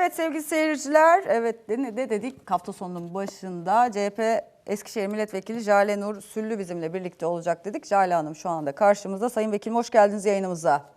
Evet sevgili seyirciler, evet ne, ne dedik hafta sonunun başında CHP Eskişehir Milletvekili Jale Nur Süllü bizimle birlikte olacak dedik. Jale Hanım şu anda karşımızda. Sayın Vekilim hoş geldiniz yayınımıza.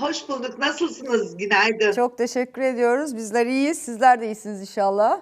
Hoş bulduk. Nasılsınız? Günaydın. Çok teşekkür ediyoruz. Bizler iyiyiz. Sizler de iyisiniz inşallah.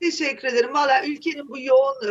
Teşekkür ederim. Valla ülkenin bu yoğun e,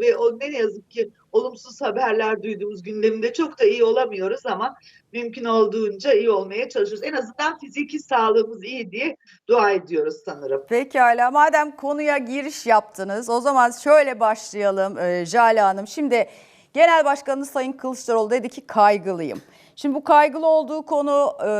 ve o ne yazık ki olumsuz haberler duyduğumuz gündeminde çok da iyi olamıyoruz ama mümkün olduğunca iyi olmaya çalışıyoruz. En azından fiziki sağlığımız iyi diye dua ediyoruz sanırım. Pekala madem konuya giriş yaptınız o zaman şöyle başlayalım e, Jale Hanım. Şimdi Genel Başkanımız Sayın Kılıçdaroğlu dedi ki kaygılıyım. Şimdi bu kaygılı olduğu konu e,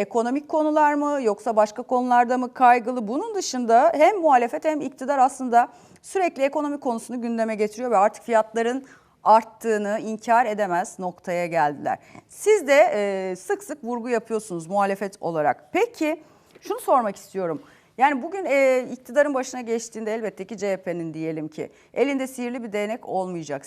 ekonomik konular mı yoksa başka konularda mı kaygılı? Bunun dışında hem muhalefet hem iktidar aslında sürekli ekonomi konusunu gündeme getiriyor ve artık fiyatların arttığını inkar edemez noktaya geldiler. Siz de e, sık sık vurgu yapıyorsunuz muhalefet olarak. Peki şunu sormak istiyorum. Yani bugün e, iktidarın başına geçtiğinde elbette ki CHP'nin diyelim ki elinde sihirli bir değnek olmayacak.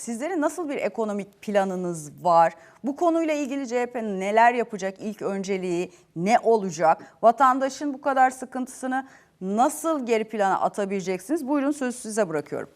Sizlerin nasıl bir ekonomik planınız var? Bu konuyla ilgili CHP neler yapacak? İlk önceliği ne olacak? Vatandaşın bu kadar sıkıntısını nasıl geri plana atabileceksiniz? Buyurun sözü size bırakıyorum.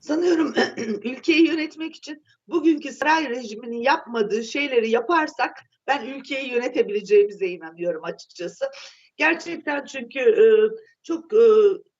Sanıyorum ülkeyi yönetmek için bugünkü saray rejiminin yapmadığı şeyleri yaparsak ben ülkeyi yönetebileceğimize inanıyorum açıkçası. Gerçekten çünkü e, çok e,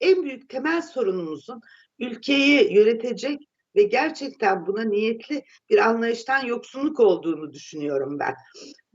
en büyük temel sorunumuzun ülkeyi yönetecek ve gerçekten buna niyetli bir anlayıştan yoksunluk olduğunu düşünüyorum ben.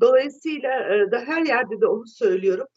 Dolayısıyla e, da her yerde de onu söylüyorum.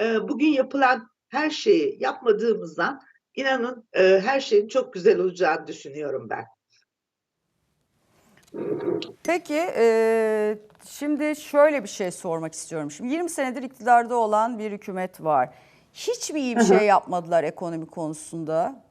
E, bugün yapılan her şeyi yapmadığımızdan inanın e, her şeyin çok güzel olacağını düşünüyorum ben. Peki e, şimdi şöyle bir şey sormak istiyorum. Şimdi 20 senedir iktidarda olan bir hükümet var. Hiç mi iyi bir şey yapmadılar ekonomi konusunda?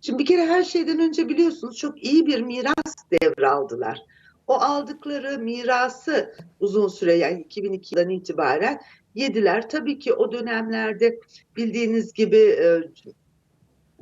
Şimdi bir kere her şeyden önce biliyorsunuz çok iyi bir miras devraldılar. O aldıkları mirası uzun süre yani 2002'den itibaren yediler. Tabii ki o dönemlerde bildiğiniz gibi e,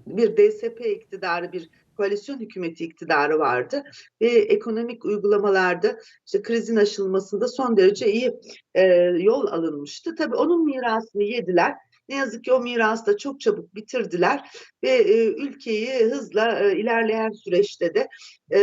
bir DSP iktidarı, bir koalisyon hükümeti iktidarı vardı ve ekonomik uygulamalarda işte krizin aşılmasında son derece iyi e, yol alınmıştı. Tabii onun mirasını yediler. Ne yazık ki o mirası da çok çabuk bitirdiler ve e, ülkeyi hızla e, ilerleyen süreçte de e,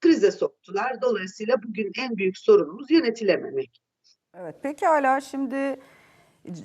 krize soktular. Dolayısıyla bugün en büyük sorunumuz yönetilememek. Evet peki hala şimdi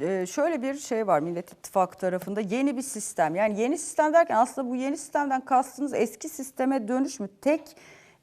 e, şöyle bir şey var Millet İttifakı tarafında yeni bir sistem. Yani yeni sistem derken aslında bu yeni sistemden kastınız eski sisteme dönüş mü? Tek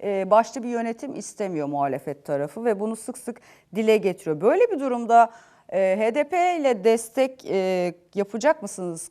e, başta bir yönetim istemiyor muhalefet tarafı ve bunu sık sık dile getiriyor. Böyle bir durumda e, HDP ile destek yapacak mısınız?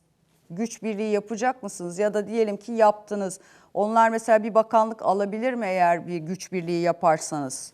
Güç birliği yapacak mısınız? Ya da diyelim ki yaptınız. Onlar mesela bir bakanlık alabilir mi eğer bir güç birliği yaparsanız?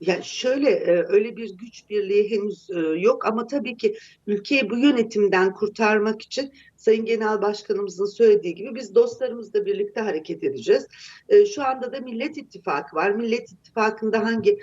Ya şöyle e, öyle bir güç birliği henüz e, yok ama tabii ki ülkeyi bu yönetimden kurtarmak için Sayın Genel Başkanımızın söylediği gibi biz dostlarımızla birlikte hareket edeceğiz. E, şu anda da Millet İttifakı var. Millet İttifakı'nda hangi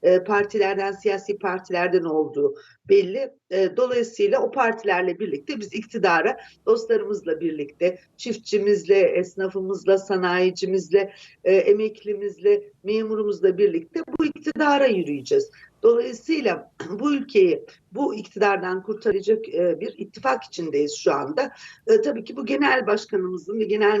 partilerden, siyasi partilerden olduğu belli. Dolayısıyla o partilerle birlikte biz iktidara dostlarımızla birlikte, çiftçimizle, esnafımızla, sanayicimizle, emeklimizle, memurumuzla birlikte bu iktidara yürüyeceğiz. Dolayısıyla bu ülkeyi bu iktidardan kurtaracak bir ittifak içindeyiz şu anda. E, tabii ki bu genel başkanımızın ve genel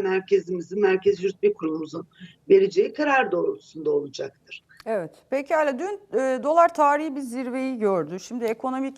merkezimizin, merkez yürütme kurulumuzun vereceği karar doğrultusunda olacaktır. Evet. Pekala dün e, dolar tarihi bir zirveyi gördü. Şimdi ekonomik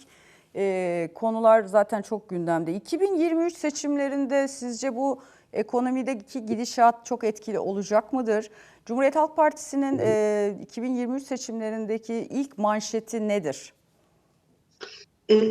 e, konular zaten çok gündemde. 2023 seçimlerinde sizce bu ekonomideki gidişat çok etkili olacak mıdır? Cumhuriyet Halk Partisi'nin e, 2023 seçimlerindeki ilk manşeti nedir?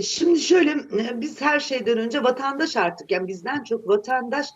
Şimdi şöyle biz her şeyden önce vatandaş artık yani bizden çok vatandaş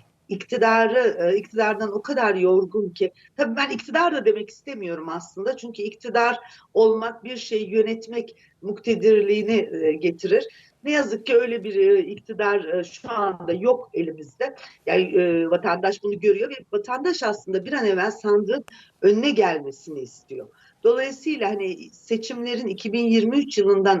iktidarı e, iktidardan o kadar yorgun ki tabii ben iktidar da demek istemiyorum aslında çünkü iktidar olmak bir şeyi yönetmek muktedirliğini getirir. Ne yazık ki öyle bir iktidar şu anda yok elimizde. Yani vatandaş bunu görüyor ve vatandaş aslında bir an evvel sandığın önüne gelmesini istiyor. Dolayısıyla hani seçimlerin 2023 yılından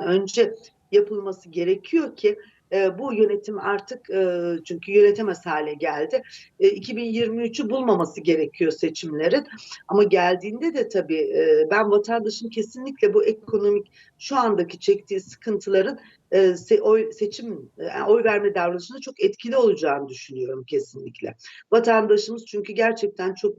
önce yapılması gerekiyor ki e, bu yönetim artık e, çünkü yönetemez hale geldi. E, 2023'ü bulmaması gerekiyor seçimlerin. Ama geldiğinde de tabii e, ben vatandaşın kesinlikle bu ekonomik şu andaki çektiği sıkıntıların e, oy, seçim e, oy verme davranışında çok etkili olacağını düşünüyorum kesinlikle. Vatandaşımız çünkü gerçekten çok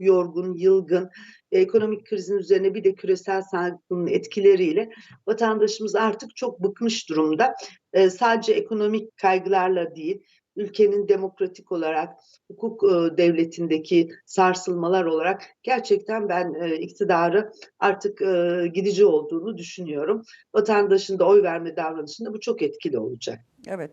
yorgun, yılgın, ekonomik krizin üzerine bir de küresel salgının etkileriyle vatandaşımız artık çok bıkmış durumda. E, sadece ekonomik kaygılarla değil, ülkenin demokratik olarak hukuk e, devletindeki sarsılmalar olarak gerçekten ben e, iktidarı artık e, gidici olduğunu düşünüyorum. Vatandaşın da oy verme davranışında bu çok etkili olacak. Evet,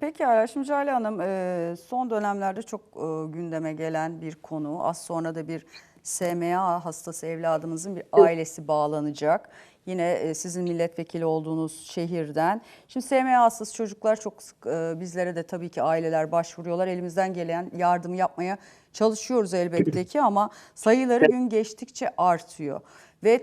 peki şimdi Cale Hanım e, son dönemlerde çok e, gündeme gelen bir konu. Az sonra da bir SMA hastası evladımızın bir ailesi bağlanacak. Yine e, sizin milletvekili olduğunuz şehirden. Şimdi SMA hastası çocuklar çok sık e, bizlere de tabii ki aileler başvuruyorlar. Elimizden gelen yardımı yapmaya çalışıyoruz elbette ki ama sayıları gün geçtikçe artıyor. Ve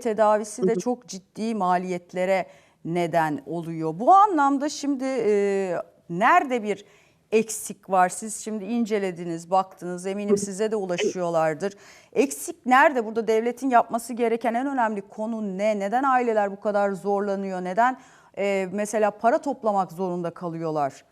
tedavisi de çok ciddi maliyetlere neden oluyor. Bu anlamda şimdi e, nerede bir eksik var? Siz şimdi incelediniz, baktınız. Eminim size de ulaşıyorlardır. Eksik nerede? Burada devletin yapması gereken en önemli konu ne? Neden aileler bu kadar zorlanıyor? Neden e, mesela para toplamak zorunda kalıyorlar?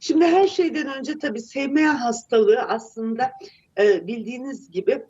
Şimdi her şeyden önce tabii SMA hastalığı aslında e, bildiğiniz gibi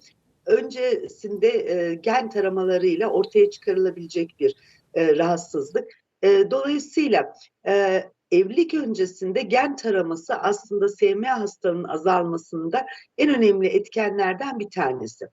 öncesinde e, gen taramalarıyla ortaya çıkarılabilecek bir e, rahatsızlık. E, dolayısıyla e, evlilik öncesinde gen taraması aslında SMA hastalığının azalmasında en önemli etkenlerden bir tanesi.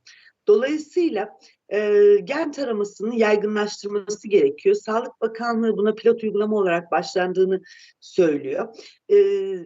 Dolayısıyla e, gen taramasının yaygınlaştırılması gerekiyor. Sağlık Bakanlığı buna pilot uygulama olarak başlandığını söylüyor. E,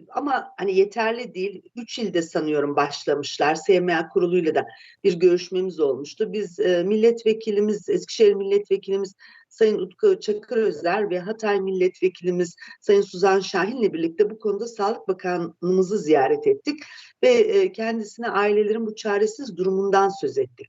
ama hani yeterli değil. Üç ilde sanıyorum başlamışlar. SMA kuruluyla da bir görüşmemiz olmuştu. Biz e, milletvekilimiz, Eskişehir milletvekilimiz Sayın Utku Çakırözer ve Hatay milletvekilimiz Sayın Suzan Şahin'le birlikte bu konuda Sağlık Bakanlığımızı ziyaret ettik ve e, kendisine ailelerin bu çaresiz durumundan söz ettik.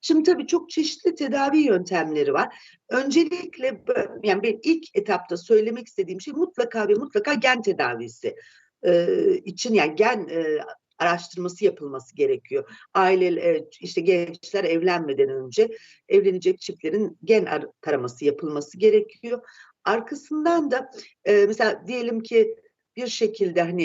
Şimdi tabii çok çeşitli tedavi yöntemleri var. Öncelikle yani ben ilk etapta söylemek istediğim şey mutlaka ve mutlaka gen tedavisi e, için yani gen e, araştırması yapılması gerekiyor. Aile işte gençler evlenmeden önce evlenecek çiftlerin gen taraması yapılması gerekiyor. Arkasından da e, mesela diyelim ki bir şekilde hani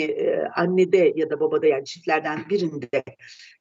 e, annede ya da babada yani çiftlerden birinde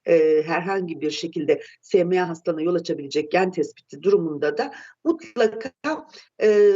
e, herhangi bir şekilde SMA hastalığına yol açabilecek gen tespiti durumunda da mutlaka e,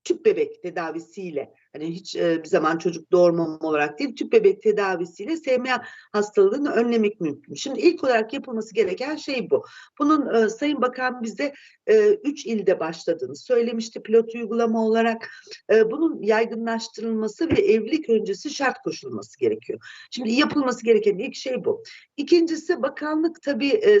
tüp bebek tedavisiyle hani hiç e, bir zaman çocuk doğurmam olarak değil tüp bebek tedavisiyle SMA hastalığını önlemek mümkün. Şimdi ilk olarak yapılması gereken şey bu. Bunun e, Sayın Bakan bize e, üç ilde başladığını söylemişti pilot uygulama olarak. E, bunun yaygınlaştırılması ve evlilik öncesi şart koşulması gerekiyor. Şimdi yapılması gereken ilk şey bu. İkincisi bakanlık tabii e,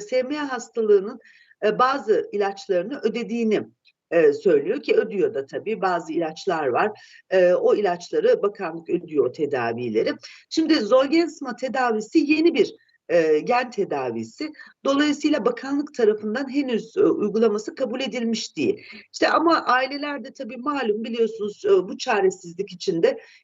SMA hastalığının e, bazı ilaçlarını ödediğini e, söylüyor ki ödüyor da tabii bazı ilaçlar var. E, o ilaçları bakanlık ödüyor tedavileri. Şimdi Zolgensma tedavisi yeni bir e, gen tedavisi. Dolayısıyla bakanlık tarafından henüz e, uygulaması kabul edilmiş değil. İşte ama aileler de tabii malum biliyorsunuz e, bu çaresizlik içinde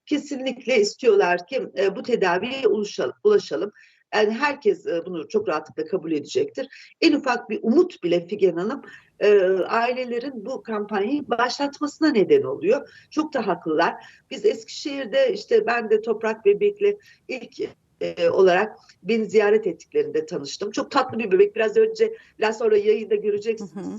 kesinlikle istiyorlar ki e, bu tedaviye ulaşalım. ulaşalım. Yani herkes e, bunu çok rahatlıkla kabul edecektir. En ufak bir umut bile Figen Hanım e, ailelerin bu kampanyayı başlatmasına neden oluyor. Çok da haklılar. Biz Eskişehir'de işte ben de Toprak Bebek'le ilk e, olarak beni ziyaret ettiklerinde tanıştım. Çok tatlı bir bebek. Biraz önce, biraz sonra yayında göreceksiniz hı hı.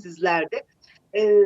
sizler de. E,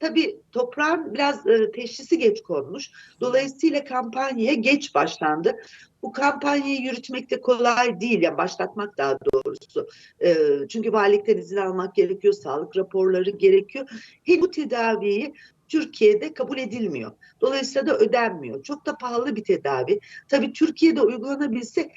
tabii toprağın biraz e, teşhisi geç konmuş. Dolayısıyla kampanyaya geç başlandı. Bu kampanyayı yürütmek de kolay değil. Yani başlatmak daha doğrusu. E, çünkü valilikten izin almak gerekiyor. Sağlık raporları gerekiyor. Hem bu tedaviyi Türkiye'de kabul edilmiyor. Dolayısıyla da ödenmiyor. Çok da pahalı bir tedavi. Tabii Türkiye'de uygulanabilse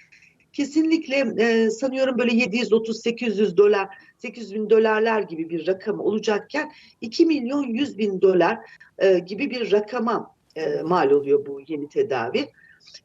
kesinlikle e, sanıyorum böyle 730-800 dolar, 800 bin dolarlar gibi bir rakam olacakken 2 milyon 100 bin dolar e, gibi bir rakama e, mal oluyor bu yeni tedavi.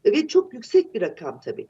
Ve çok yüksek bir rakam tabii.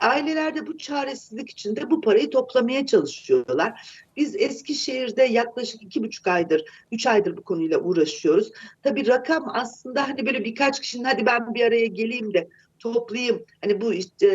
Ailelerde bu çaresizlik içinde bu parayı toplamaya çalışıyorlar. Biz Eskişehir'de yaklaşık iki buçuk aydır, üç aydır bu konuyla uğraşıyoruz. Tabii rakam aslında hani böyle birkaç kişinin hadi ben bir araya geleyim de toplayayım hani bu işte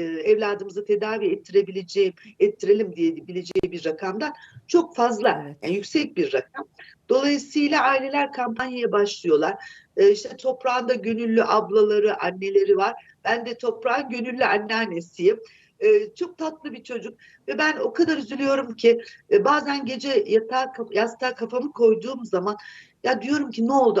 evladımızı tedavi ettirebileceğim, ettirelim diye bileceği bir rakamdan çok fazla, yani yüksek bir rakam. Dolayısıyla aileler kampanyaya başlıyorlar. E, işte toprağında gönüllü ablaları, anneleri var. Ben de toprağın gönüllü anneannesiyim. E, çok tatlı bir çocuk ve ben o kadar üzülüyorum ki e, bazen gece yatağa yastığa kafamı koyduğum zaman ya diyorum ki ne oldu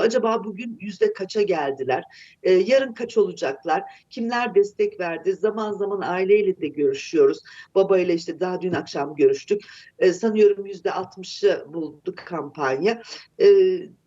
acaba bugün yüzde kaça geldiler? E, yarın kaç olacaklar? Kimler destek verdi? Zaman zaman aileyle de görüşüyoruz. Babayla işte daha dün akşam görüştük. E, sanıyorum yüzde altmışı bulduk kampanya. E,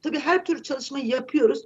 tabii her türlü çalışmayı yapıyoruz.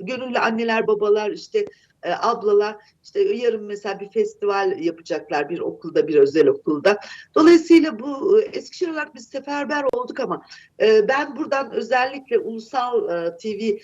Gönüllü anneler, babalar işte e, ablalar işte yarın mesela bir festival yapacaklar bir okulda bir özel okulda. Dolayısıyla bu e, Eskişehir olarak biz seferber olduk ama e, ben buradan özellikle ulusal TV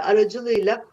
aracılığıyla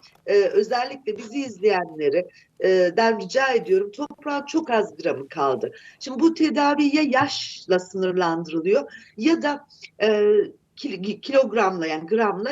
özellikle bizi izleyenleri e, den rica ediyorum toprağın çok az gramı kaldı. Şimdi bu tedavi ya yaşla sınırlandırılıyor ya da e, kil- kilogramla yani gramla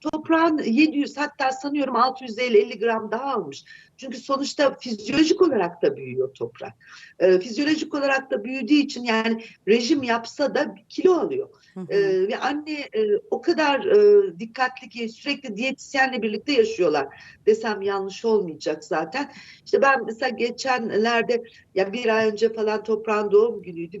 toprağın 700 hatta sanıyorum 650 gram daha almış. Çünkü sonuçta fizyolojik olarak da büyüyor toprak. Ee, fizyolojik olarak da büyüdüğü için yani rejim yapsa da kilo alıyor. Hı hı. Ee, ve anne e, o kadar e, dikkatli ki sürekli diyetisyenle birlikte yaşıyorlar desem yanlış olmayacak zaten. İşte ben mesela geçenlerde ya bir ay önce falan toprağın doğum günüydü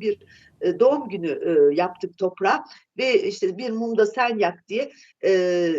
bir e, doğum günü e, yaptık toprağa ve işte bir mumda sen yak diye e,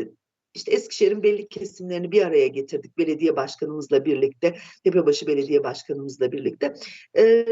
işte Eskişehir'in belli kesimlerini bir araya getirdik belediye başkanımızla birlikte, Tepebaşı Belediye Başkanımızla birlikte. Ee,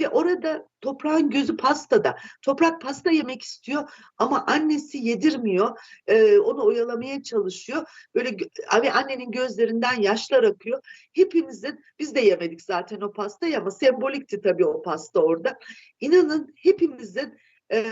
ve orada toprağın gözü pastada. Toprak pasta yemek istiyor ama annesi yedirmiyor. Ee, onu oyalamaya çalışıyor. Böyle ve annenin gözlerinden yaşlar akıyor. Hepimizin, biz de yemedik zaten o pastayı ama sembolikti tabii o pasta orada. İnanın hepimizin e,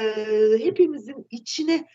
hepimizin içine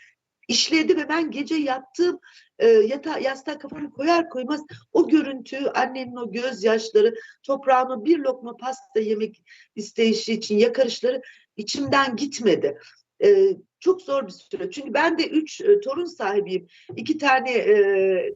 işledi ve ben gece yattığım e, yatağa, yastığa kafamı koyar koymaz o görüntü, annenin o gözyaşları, toprağın o bir lokma pasta yemek isteyişi için yakarışları içimden gitmedi. E, çok zor bir süre. Çünkü ben de üç e, torun sahibiyim. İki tane e,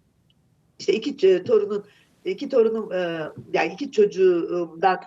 işte iki e, torunun iki torunum e, yani iki çocuğumdan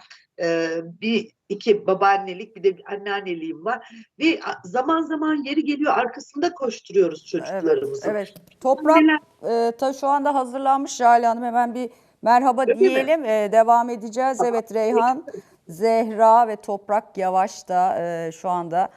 e, bir iki babaannelik bir de bir anneanneliğim var ve zaman zaman yeri geliyor arkasında koşturuyoruz çocuklarımızın. Evet. Toprak e, ta şu anda hazırlanmış Jale Hanım. Hemen bir merhaba Öyle mi? diyelim. E, devam edeceğiz. Evet Reyhan, Zehra ve Toprak Yavaş da e, şu anda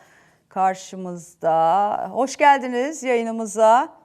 karşımızda. Hoş geldiniz yayınımıza.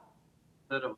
Merhaba,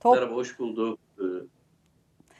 Top, merhaba, hoş bulduk. Ee,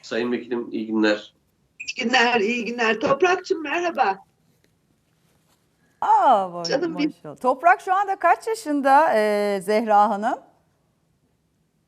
Sayın Vekilim, iyi günler. İyi günler, iyi günler. Toprakçım merhaba. Aa, vay- Canım benim. maşallah. Toprak şu anda kaç yaşında e, Zehra Hanım?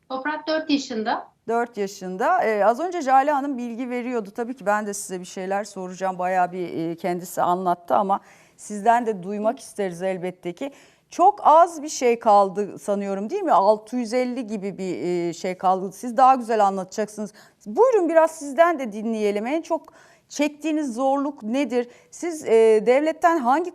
Toprak 4 yaşında. 4 yaşında. Ee, az önce Jale Hanım bilgi veriyordu. Tabii ki ben de size bir şeyler soracağım. Bayağı bir e, kendisi anlattı ama sizden de duymak isteriz elbette ki. Çok az bir şey kaldı sanıyorum değil mi? 650 gibi bir e, şey kaldı. Siz daha güzel anlatacaksınız. Buyurun biraz sizden de dinleyelim. En çok çektiğiniz zorluk nedir? Siz e, devletten hangi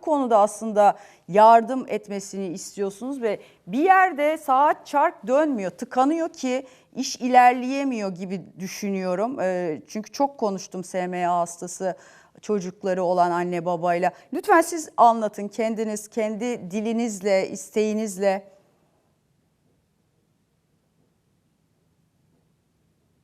konuda aslında yardım etmesini istiyorsunuz ve bir yerde saat çark dönmüyor, tıkanıyor ki iş ilerleyemiyor gibi düşünüyorum. E, çünkü çok konuştum SMA hastası çocukları olan anne babayla. Lütfen siz anlatın kendiniz, kendi dilinizle, isteğinizle.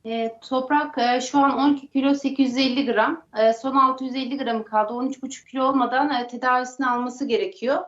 Ee, toprak e, şu an 12 kilo 850 gram. E, son 650 gramı kaldı. 13,5 kilo olmadan e, tedavisini alması gerekiyor.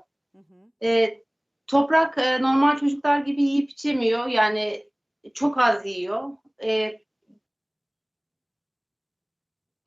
E, toprak e, normal çocuklar gibi yiyip içemiyor. Yani çok az yiyor. E,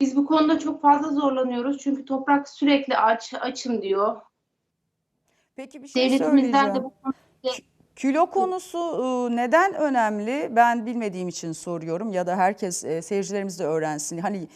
biz bu konuda çok fazla zorlanıyoruz. Çünkü toprak sürekli aç, açım diyor. Peki bir şey Devletimizden söyleyeceğim. de bu konuda Kilo konusu e, neden önemli? Ben bilmediğim için soruyorum ya da herkes e, seyircilerimiz de öğrensin. Hani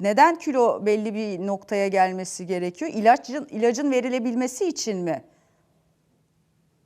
neden kilo belli bir noktaya gelmesi gerekiyor? İlacın ilacın verilebilmesi için mi?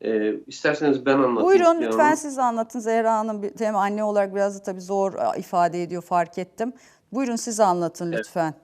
Ee, isterseniz ben anlatayım. Buyurun lütfen Hanım. siz anlatın. Zehra Hanım hem anne olarak biraz da tabii zor ifade ediyor fark ettim. Buyurun siz anlatın Evet. lütfen.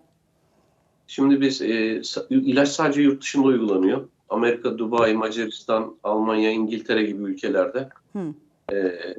Şimdi biz, e, ilaç sadece yurt dışında uygulanıyor. Amerika, Dubai, Macaristan, Almanya, İngiltere gibi ülkelerde. Hı. Ee,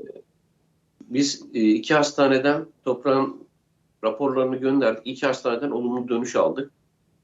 biz e, iki hastaneden toprağın raporlarını gönderdik. İki hastaneden olumlu dönüş aldık.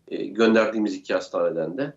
E, gönderdiğimiz iki hastaneden de.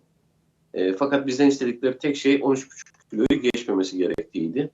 E, fakat bizden istedikleri tek şey 13,5 kiloyu geçmemesi gerektiğiydi.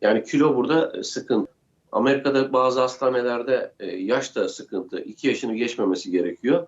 Yani kilo burada sıkıntı. Amerika'da bazı hastanelerde e, yaş da sıkıntı. 2 yaşını geçmemesi gerekiyor.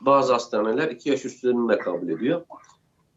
Bazı hastaneler 2 yaş üstlerini de kabul ediyor.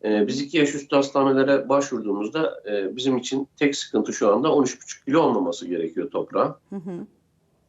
Ee, biz 2 yaş üstü hastanelere başvurduğumuzda e, bizim için tek sıkıntı şu anda 13,5 kilo olmaması gerekiyor toprağın. Hı hı.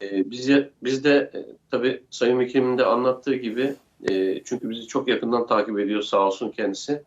Ee, bize, biz de e, tabii Sayın Vekilim de anlattığı gibi e, çünkü bizi çok yakından takip ediyor sağ olsun kendisi.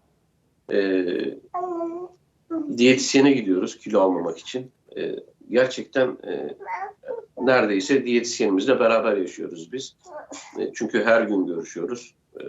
E, diyetisyene gidiyoruz kilo almamak için. E, gerçekten e, neredeyse diyetisyenimizle beraber yaşıyoruz biz. E, çünkü her gün görüşüyoruz. E,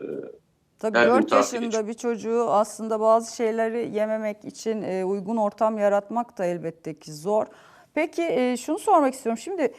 Tabii Her gün 4 takip yaşında bir çocuğu aslında bazı şeyleri yememek için e, uygun ortam yaratmak da elbette ki zor. Peki e, şunu sormak istiyorum. Şimdi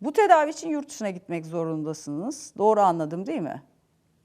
bu tedavi için yurt dışına gitmek zorundasınız. Doğru anladım değil mi?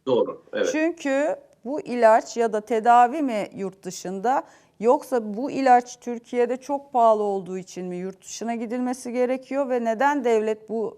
doğru. Evet. Çünkü bu ilaç ya da tedavi mi yurt dışında yoksa bu ilaç Türkiye'de çok pahalı olduğu için mi yurt dışına gidilmesi gerekiyor ve neden devlet bu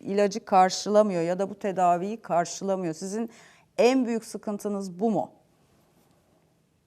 e, ilacı karşılamıyor ya da bu tedaviyi karşılamıyor? Sizin en büyük sıkıntınız bu mu?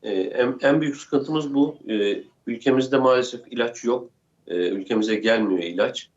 Ee, en, en büyük sıkıntımız bu. Ee, ülkemizde maalesef ilaç yok. Ee, ülkemize gelmiyor ilaç.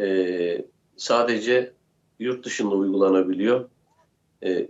Ee, sadece yurt dışında uygulanabiliyor. Ee,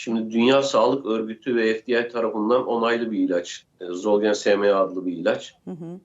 şimdi Dünya Sağlık Örgütü ve FDA tarafından onaylı bir ilaç. Ee, Zolgen SMA adlı bir ilaç. Hı hı.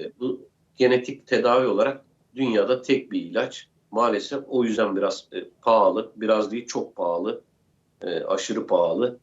Ee, bu genetik tedavi olarak dünyada tek bir ilaç. Maalesef o yüzden biraz e, pahalı. Biraz değil çok pahalı. E, aşırı pahalı.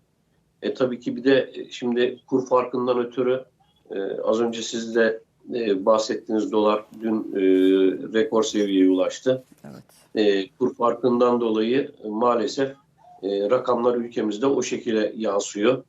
E, tabii ki bir de e, şimdi kur farkından ötürü e, az önce siz de e, bahsettiğiniz dolar dün e, rekor seviyeye ulaştı. Evet. E, kur farkından dolayı e, maalesef e, rakamlar ülkemizde o şekilde yansıyor.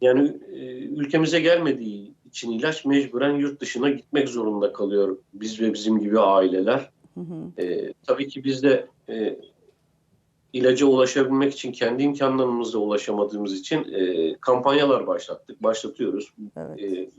Yani e, ülkemize gelmediği için ilaç mecburen yurt dışına gitmek zorunda kalıyor biz ve bizim gibi aileler. Hı hı. E, tabii ki biz de e, ilaca ulaşabilmek için kendi imkanlarımızla ulaşamadığımız için e, kampanyalar başlattık, başlatıyoruz. Evet. E,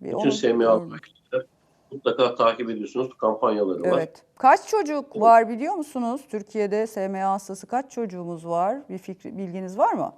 bütün onu- SMA Doğru. takipçiler mutlaka takip ediyorsunuz kampanyaları var. Evet. Kaç çocuk var biliyor musunuz? Türkiye'de SMA hastası kaç çocuğumuz var? Bir fikri, bilginiz var mı?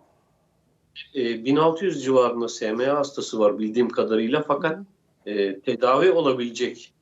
E, 1600 civarında SMA hastası var bildiğim kadarıyla fakat e, tedavi olabilecek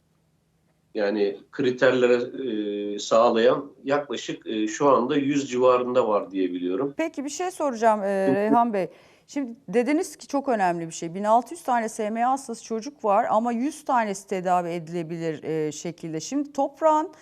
yani kriterlere e, sağlayan yaklaşık e, şu anda 100 civarında var diye biliyorum. Peki bir şey soracağım e, Reyhan Bey. Şimdi dediniz ki çok önemli bir şey. 1600 tane SMA hastası çocuk var ama 100 tanesi tedavi edilebilir e, şekilde. Şimdi toprağın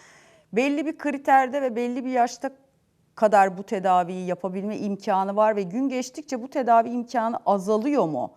belli bir kriterde ve belli bir yaşta kadar bu tedaviyi yapabilme imkanı var ve gün geçtikçe bu tedavi imkanı azalıyor mu?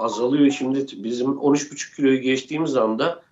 azalıyor. Şimdi bizim 13,5 kiloyu geçtiğimiz anda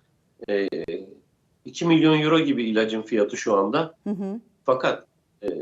e, 2 milyon euro gibi ilacın fiyatı şu anda. Hı hı. Fakat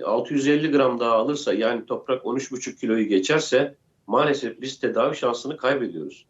650 gram daha alırsa yani toprak 13,5 kiloyu geçerse maalesef biz tedavi şansını kaybediyoruz.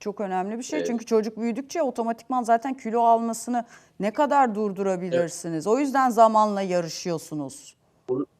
Çok önemli bir şey. Evet. Çünkü çocuk büyüdükçe otomatikman zaten kilo almasını ne kadar durdurabilirsiniz? O yüzden zamanla yarışıyorsunuz.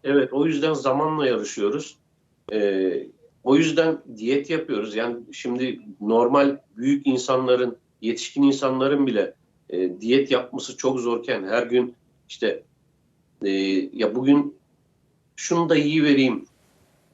Evet o yüzden zamanla yarışıyoruz. E, o yüzden diyet yapıyoruz. Yani şimdi normal büyük insanların, yetişkin insanların bile e, diyet yapması çok zorken her gün işte e, ya bugün şunu da iyi vereyim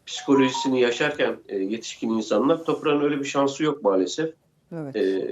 psikolojisini yaşarken e, yetişkin insanlar toprağın öyle bir şansı yok maalesef. Evet. E,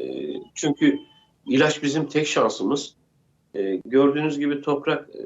çünkü ilaç bizim tek şansımız. E, gördüğünüz gibi toprak e,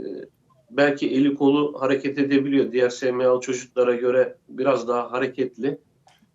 belki eli kolu hareket edebiliyor. Diğer SMA'lı çocuklara göre biraz daha hareketli.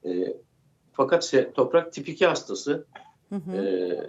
E, fakat se- toprak tip 2 hastası. Hı hı. Ee,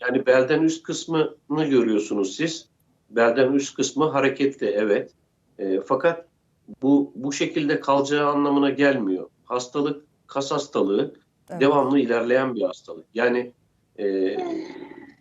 yani belden üst kısmını görüyorsunuz siz. Belden üst kısmı hareketli evet. Ee, fakat bu bu şekilde kalacağı anlamına gelmiyor. Hastalık kas hastalığı Evet. devamlı ilerleyen bir hastalık. Yani e,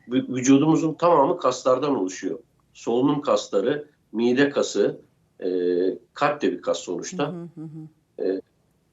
vü- vücudumuzun tamamı kaslardan oluşuyor. Solunum kasları, mide kası, e, kalp de bir kas sonuçta Hı hı hı.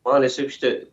maalesef işte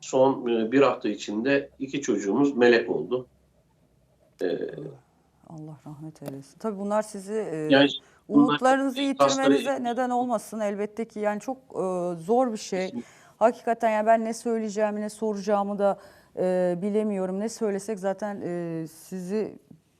son e, bir hafta içinde iki çocuğumuz melek oldu. Ee, Allah rahmet eylesin. Tabii bunlar sizi e, yani umutlarınızı yitirmenize neden olmasın elbette ki. Yani çok e, zor bir şey. Hakikaten yani ben ne söyleyeceğimi ne soracağımı da e, bilemiyorum. Ne söylesek zaten e, sizi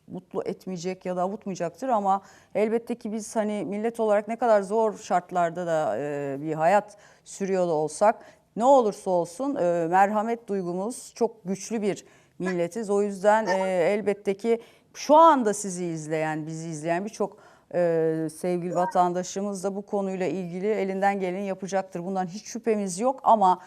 mutlu etmeyecek ya da avutmayacaktır ama elbette ki biz hani millet olarak ne kadar zor şartlarda da e, bir hayat sürüyor da olsak ne olursa olsun e, merhamet duygumuz çok güçlü bir milletiz. O yüzden e, elbette ki şu anda sizi izleyen, bizi izleyen birçok e, sevgili vatandaşımız da bu konuyla ilgili elinden geleni yapacaktır. Bundan hiç şüphemiz yok ama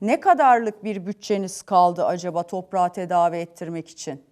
ne kadarlık bir bütçeniz kaldı acaba toprağı tedavi ettirmek için?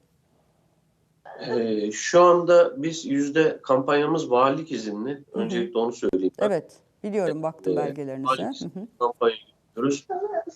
Ee, şu anda biz yüzde kampanyamız valilik izinli. Öncelikle onu söyleyeyim. ben. Evet, biliyorum baktım Ee, belgelerinize. valilik kampanya yapıyoruz.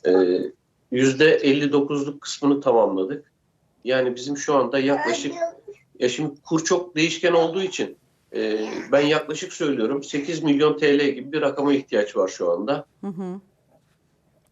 Ee, Yüzde 59'luk kısmını tamamladık. Yani bizim şu anda yaklaşık ya şimdi kur çok değişken olduğu için e, ben yaklaşık söylüyorum 8 milyon TL gibi bir rakama ihtiyaç var şu anda. Hı hı.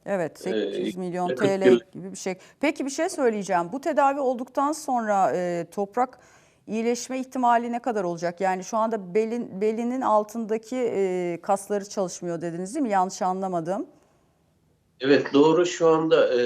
Evet, 800 Ee, milyon TL gibi bir şey. Peki bir şey söyleyeceğim. Bu tedavi olduktan sonra e, toprak iyileşme ihtimali ne kadar olacak? Yani şu anda belin belinin altındaki e, kasları çalışmıyor dediniz değil mi? Yanlış anlamadım. Evet doğru şu anda e,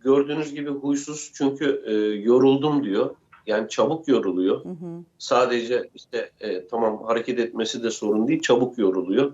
gördüğünüz gibi huysuz çünkü e, yoruldum diyor. Yani çabuk yoruluyor. Hı hı. Sadece işte e, tamam hareket etmesi de sorun değil çabuk yoruluyor.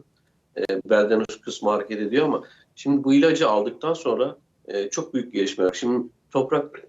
E, belden üst kısmı hareket ediyor ama şimdi bu ilacı aldıktan sonra e, çok büyük gelişmeler. Şimdi toprak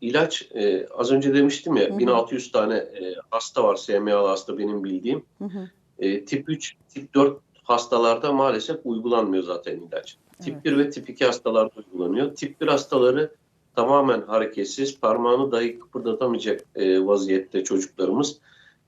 ilaç e, az önce demiştim ya Hı hı. 1600 tane e, hasta var SMA'lı hasta benim bildiğim. Hı hı. E, tip 3, tip 4 hastalarda maalesef uygulanmıyor zaten ilaç. Tip Evet. 1 ve tip 2 hastalarda uygulanıyor. Tip 1 hastaları tamamen hareketsiz, parmağını dahi kıpırdatamayacak e, vaziyette çocuklarımız.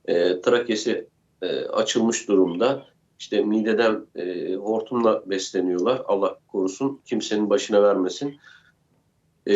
E, trakesi e, açılmış durumda. İşte mideden e, hortumla besleniyorlar. Allah korusun, kimsenin başına vermesin. E,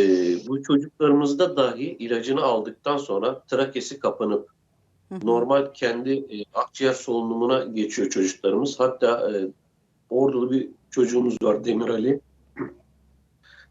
bu çocuklarımızda dahi ilacını aldıktan sonra trakesi kapanıp Hı normal kendi e, akciğer solunumuna geçiyor çocuklarımız. Hatta e, ordulu bir çocuğumuz var Demir Ali.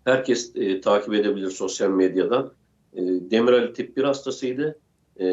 Herkes e, takip edebilir sosyal medyadan. E, Demir Ali tip 1 hastasıydı. E,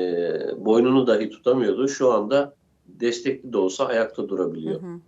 boynunu dahi tutamıyordu. Şu anda destekli de olsa ayakta Hı durabiliyor. hı.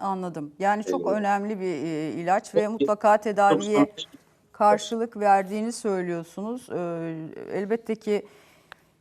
Anladım. Yani çok Evet. önemli bir e, ilaç ve mutlaka tedaviye 95 karşılık verdiğini söylüyorsunuz. Ee, elbette ki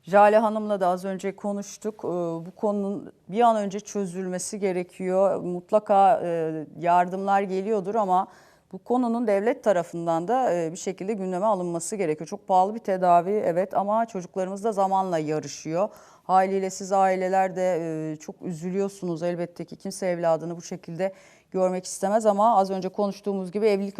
Jale Hanım'la da az önce konuştuk. Ee, bu konunun bir an önce çözülmesi gerekiyor. Mutlaka e, yardımlar geliyordur ama bu konunun devlet tarafından da bir şekilde gündeme alınması gerekiyor. Çok pahalı bir tedavi evet ama çocuklarımız da zamanla yarışıyor. Haliyle siz aileler de çok üzülüyorsunuz elbette ki kimse evladını bu şekilde görmek istemez ama az önce konuştuğumuz gibi evlilik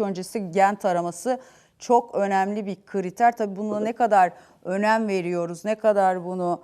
öncesi gen taraması çok önemli bir kriter. Tabii buna ne kadar önem veriyoruz, ne kadar bunu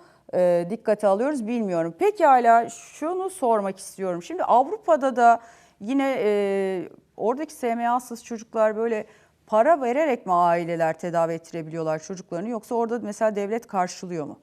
dikkate alıyoruz bilmiyorum. Peki hala şunu sormak istiyorum. Şimdi Avrupa'da da yine oradaki SMA'sız çocuklar böyle para vererek mi aileler tedavi ettirebiliyorlar çocuklarını yoksa orada mesela devlet karşılıyor mu?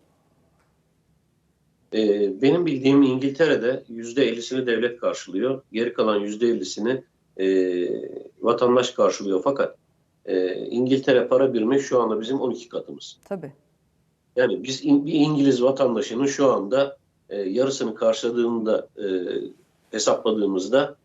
E, benim bildiğim İngiltere'de %50'sini devlet karşılıyor. Geri kalan %50'sini e, vatandaş karşılıyor. Fakat e, İngiltere para birimi şu anda bizim 12 katımız. Tabii. Yani biz in- bir İngiliz vatandaşının şu anda e, yarısını karşıladığında e, hesapladığımızda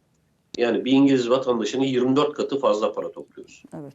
yani bir İngiliz vatandaşının 24 katı fazla para topluyoruz. Evet.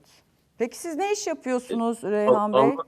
Peki siz ne iş yapıyorsunuz Reyhan Bey? Ama,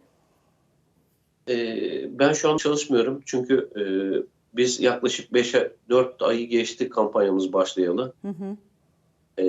e, ben şu an çalışmıyorum çünkü e, biz yaklaşık 5'e 4 ayı geçti kampanyamız başlayalı. Hı hı. E,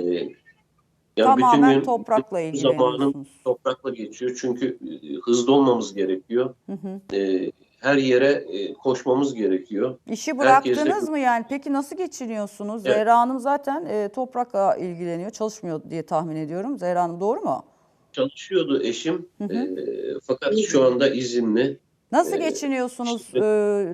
yani Tamamen bütün gün toprakla zamanım ilgileniyorsunuz. toprakla geçiyor çünkü e, hızlı olmamız gerekiyor. Hı hı. E, her yere e, koşmamız gerekiyor. İşi bıraktınız mı yani? Peki nasıl geçiniyorsunuz? Evet. Zehra Hanım zaten e, toprakla ilgileniyor, çalışmıyor diye tahmin ediyorum. Zehra Hanım doğru mu? Çalışıyordu eşim Hı hı. e, fakat şu anda izinli. Nasıl Ee, geçiniyorsunuz işte- e,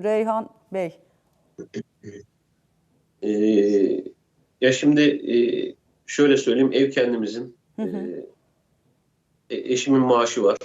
Reyhan Bey? E, ya şimdi e, şöyle söyleyeyim ev kendimizin. Hı hı. E, e, eşimin maaşı var.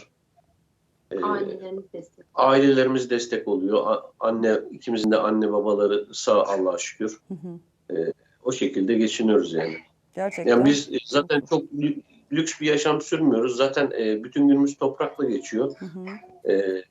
E, Ailelerimiz destek. ailelerimiz destek oluyor. Anne ikimizin de anne babaları sağ Allah'a şükür. Hı hı. O şekilde geçiniyoruz yani. Gerçekten. Yani biz e, zaten çok lü- lüks bir yaşam sürmüyoruz. Zaten e, bütün günümüz toprakla geçiyor. Hı hı. E,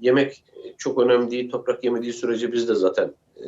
yemek çok önemli değil. Toprak yemediği sürece biz de zaten e,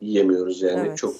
yiyemiyoruz yani Evet. çok.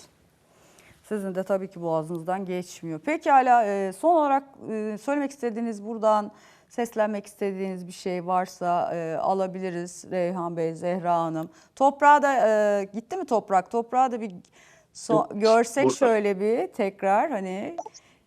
Sizin de tabii ki boğazınızdan geçmiyor. Pekala e, son olarak e, söylemek istediğiniz buradan seslenmek istediğiniz bir şey varsa e, alabiliriz Reyhan Bey, Zehra Hanım. Toprağa da e, gitti mi toprak? Toprağa da bir so- görsek burada. şöyle bir tekrar hani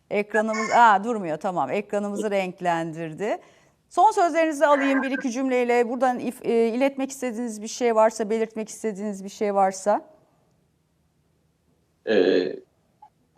Ekranımız aa, durmuyor tamam ekranımızı renklendirdi. Son sözlerinizi alayım bir iki cümleyle. Buradan if- e, iletmek istediğiniz bir şey varsa, belirtmek istediğiniz bir şey varsa. Ee,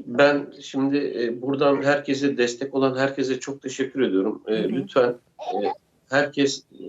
ben şimdi e, buradan herkese destek olan herkese çok teşekkür ediyorum. Ee, Hı hı. lütfen e, herkes e,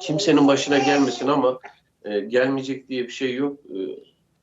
kimsenin başına gelmesin ama e, gelmeyecek diye bir şey yok. E,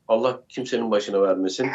Allah kimsenin başına vermesin.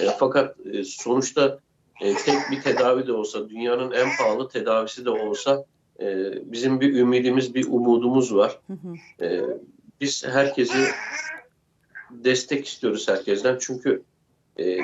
E, fakat e, sonuçta e, tek bir tedavi de olsa, dünyanın en pahalı tedavisi de olsa e, bizim bir ümidimiz, bir umudumuz var. Hı hı. Biz herkesi destek istiyoruz herkesten. Çünkü e,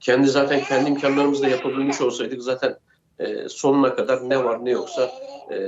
kendi zaten kendi imkanlarımızla yapabilmiş olsaydık zaten e, sonuna kadar ne var ne yoksa e,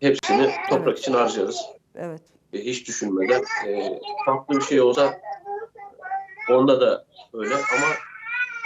hepsini toprak için harcarız. Evet. E, hiç düşünmeden. E, farklı bir şey olsa onda da öyle ama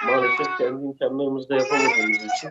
maalesef kendi imkanlarımızla yapamadığımız için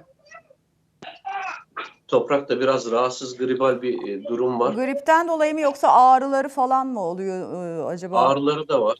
toprakta biraz rahatsız gribal bir e, durum var. Gripten dolayı mı yoksa ağrıları falan mı oluyor e, acaba? Ağrıları da var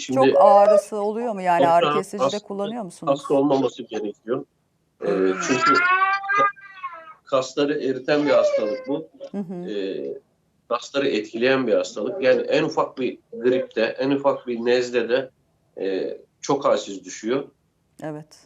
şimdi Çok ağrısı oluyor mu yani ağrı Toprağın kesici de hasta- kullanıyor musunuz? hasta olmaması gerekiyor. Ee, çünkü ka- kasları eriten bir hastalık bu. Hı hı. Ee, kasları etkileyen bir hastalık. Yani en ufak bir gripte, en ufak bir nezde de e, çok halsiz düşüyor. Evet.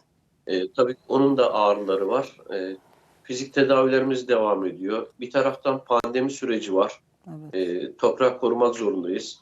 E, tabii onun da ağrıları var. E, fizik tedavilerimiz devam ediyor. Bir taraftan pandemi süreci var. Evet. E, toprak korumak zorundayız.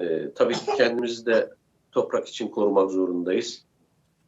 E, tabii ki kendimizi de toprak için korumak zorundayız.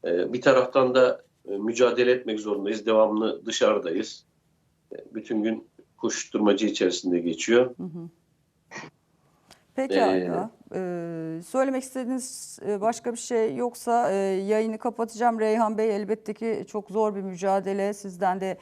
E, bir taraftan da e, mücadele etmek zorundayız. Devamlı dışarıdayız. E, bütün gün koşturmacı içerisinde geçiyor. Hı hı. Pekala. Ee, söylemek istediğiniz e, başka bir şey yoksa e, yayını kapatacağım. Reyhan Bey elbette ki çok zor bir mücadele. Sizden de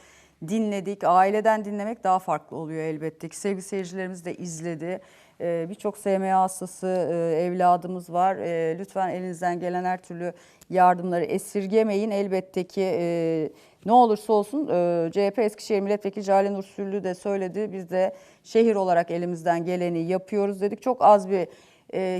dinledik. Aileden dinlemek daha farklı oluyor elbette ki. Sevgili seyircilerimiz de izledi. Ee, Birçok SMA hastası e, evladımız var. Ee, Lütfen elinizden gelen her türlü yardımları esirgemeyin. Elbette ki e, ne olursa olsun e, CHP Eskişehir Milletvekili Cale Nur Süllü de söyledi. Biz de şehir olarak elimizden geleni yapıyoruz dedik. Çok az bir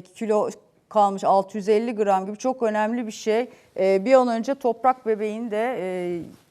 kilo kalmış 650 gram gibi çok önemli bir şey. Bir an önce toprak bebeğin de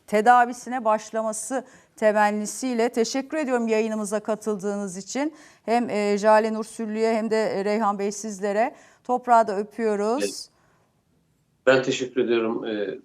tedavisine başlaması temennisiyle teşekkür ediyorum yayınımıza katıldığınız için. Hem e, Jale Nur Süllü'ye hem de Reyhan Bey sizlere. Toprağı da öpüyoruz. Evet. Ben teşekkür ediyorum. E,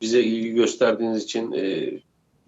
bize ilgi gösterdiğiniz için e,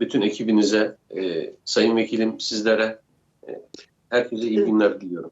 bütün ekibinize, e, Sayın Vekilim sizlere, e, herkese iyi günler diliyorum.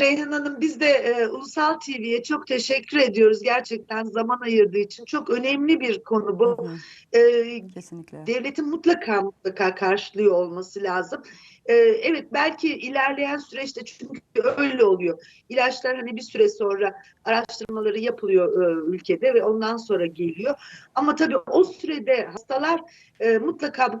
Reyhan Hanım biz de e, Ulusal TV'ye çok teşekkür ediyoruz. Gerçekten zaman ayırdığı için. Çok önemli bir konu bu. Hı hı, E, Kesinlikle. devletin mutlaka mutlaka karşılıyor olması lazım. Ee, evet belki ilerleyen süreçte çünkü öyle oluyor. İlaçlar hani bir süre sonra araştırmaları yapılıyor e, ülkede ve ondan sonra geliyor. Ama tabii o sürede hastalar e, mutlaka bu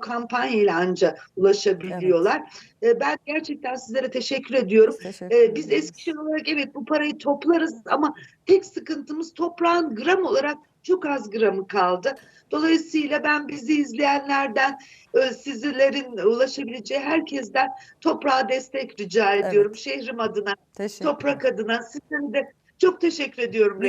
kampanyayla anca ulaşabiliyorlar. E, ben gerçekten sizlere teşekkür ediyorum. Teşekkür Ee, biz. Eskişehir olarak evet bu parayı toplarız ama tek sıkıntımız toprağın gram olarak çok az gramı kaldı. Dolayısıyla ben bizi izleyenlerden, e, sizlerin ulaşabileceği herkesten toprağa destek rica ediyorum. Şehrim adına, Teşekkür. toprak adına sizlere de çok teşekkür ediyorum Biz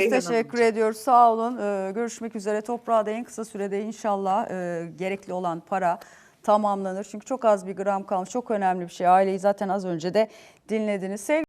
Reyhan teşekkür Hanımcığım. ediyoruz. Sağ olun. Ee, görüşmek üzere. Toprağa da en kısa sürede inşallah e, gerekli olan para tamamlanır. Çünkü çok az bir gram kalmış. Çok önemli bir şey. Aileyi zaten az önce de dinlediniz. Sevgili